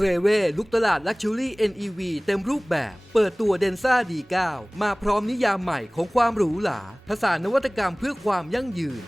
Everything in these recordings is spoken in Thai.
เรเว่ลุกตลาด Luxury NEV เต็มรูปแบบ เปิดตัวเดนซ่า D9 มาพร้อมนิยามใหม่ของความหรูหรา ภาษานวัตกรรมเพื่อความยั่งยืน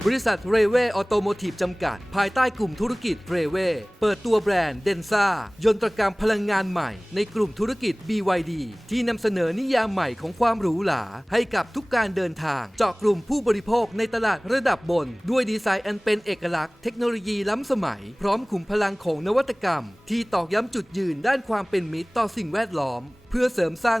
บริษัทเรเว่ออโตโมทีฟจำกัด ภายใต้กลุ่มธุรกิจเรเว่เปิดตัวแบรนด์เดนซ่ายนตรกรรมพลังงานใหม่ ในกลุ่มธุรกิจ BYD ที่นำเสนอนิยามใหม่ของความหรูหรา ให้กับทุกการเดินทาง เจาะกลุ่มผู้บริโภคในตลาดระดับบน ด้วยดีไซน์อันเป็นเอกลักษณ์เทคโนโลยีล้ำสมัย พร้อมขุมพลังของนวัตกรรม ที่ตอกย้ำจุดยืนด้านความเป็นมิตรต่อสิ่งแวดล้อม เพื่อเสริมสร้าง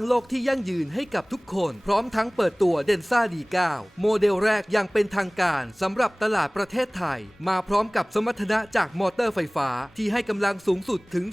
โลกที่ยั่งยืนให้กับทุกคน พร้อมทั้งเปิดตัวเดนซ่าดี9โมเดลแรกอย่างเป็นทางการสำหรับตลาดประเทศไทย มาพร้อมกับสมรรถนะจากมอเตอร์ไฟฟ้า ที่ให้กำลังสูงสุดถึง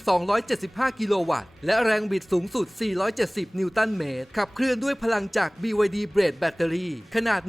275 กิโลวัตต์ และแรงบิดสูงสุด 470 นิวตันเมตร ขับเคลื่อนด้วยพลังจาก BYD เบรดแบตเตอรี่ ขนาด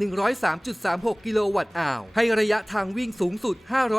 103.36 กิโลวัตต์อาวให้ระยะทางวิ่งสูงสุด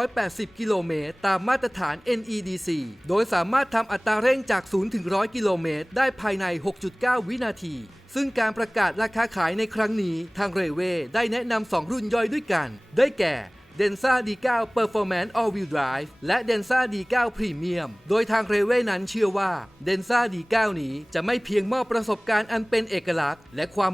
580 กิโลเมตร ตามมาตรฐาน NEDC โดยสามารถทำอัตราเร่งจาก 0 ถึง 100 กิโลเมตร ได้ภายในใน 6.9 วินาที ซึ่งการประกาศราคาขายในครั้งนี้ทางเรเว่ได้แนะนำ 2 รุ่นย่อยด้วยกัน ได้แก่ Densa D9 Performance All Wheel Drive และ Densa D9 Premium โดยทางเรเว่นั้นเชื่อว่า Densa D9 นี้จะไม่เพียงมอบประสบการณ์อันเป็นเอกลักษณ์ และความ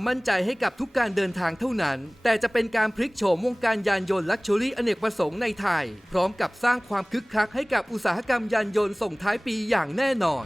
มั่นใจให้กับทุกการเดินทางเท่านั้น แต่จะเป็นการพลิกโฉมวงการยานยนต์ลักชัวรี่อเนกประสงค์ในไทย พร้อมกับสร้างความคึกคักให้กับอุตสาหกรรมยานยนต์ส่งท้ายปีอย่างแน่นอน